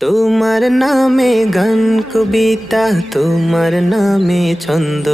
তোমার নামে গান কবিতা, তোমার নামে ছন্দ।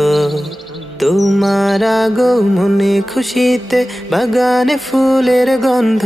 তোমার আগো মনে খুশিতে বাগানে ফুলের গন্ধ।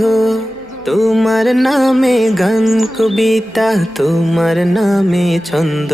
তোমার নামে গান কবিতা, তোমার নামে ছন্দ।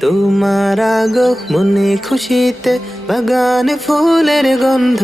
তোমার আগো মনে খুশিতে বাগানে ফুলের গন্ধ।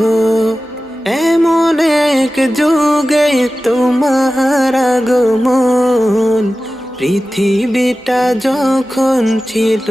এমন এক যুগে তোমার আগমন। পৃথিবীটা যখন ছিল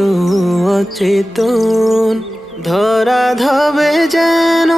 অচেতন, ধরা ধবে যেন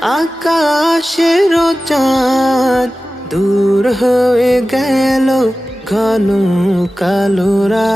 আকাশের চাঁদ। দূর হয়ে গেল ঘন কালোরা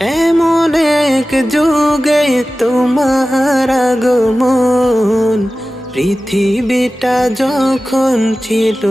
এমন এক যুগে তোমার আগমন। পৃথিবীটা যখন ছিল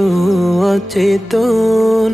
অচেতন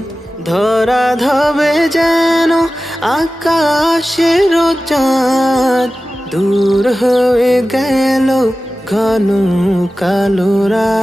ধরা ধবে যেন আকাশের চাঁদ দূর হয়ে গেল ঘন কালোরা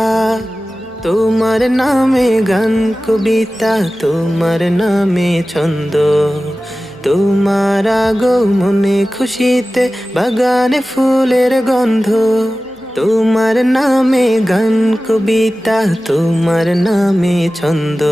তোমার নামে গান কবিতা, তোমার নামে ছন্দ, তোমার আগো মনে খুশিতে বাগানে ফুলের গন্ধ। তোমার নামে গান কবিতা তোমার নামে ছন্দ।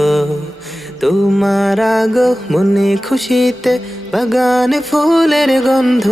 তোমার আগ মনে খুশিতে বাগানে ফুলের গন্ধ।